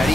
Ready?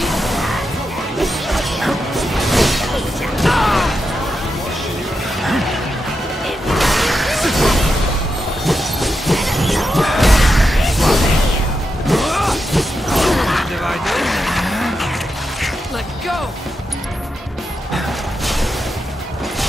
Let go!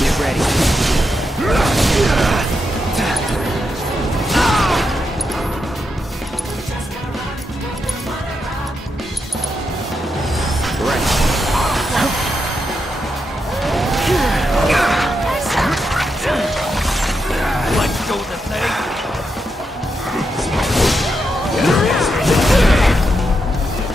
Get ready.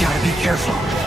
Gotta be careful.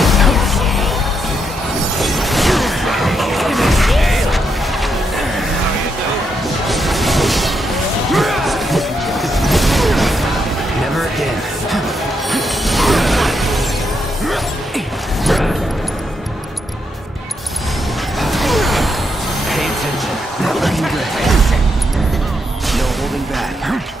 Huh?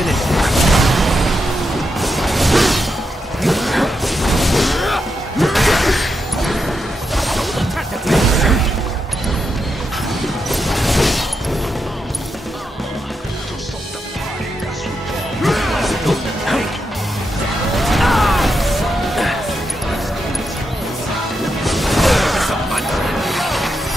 せね。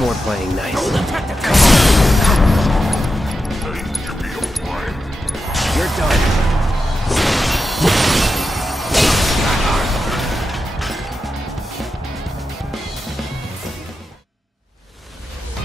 more playing nice. You're done.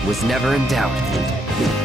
was never in doubt.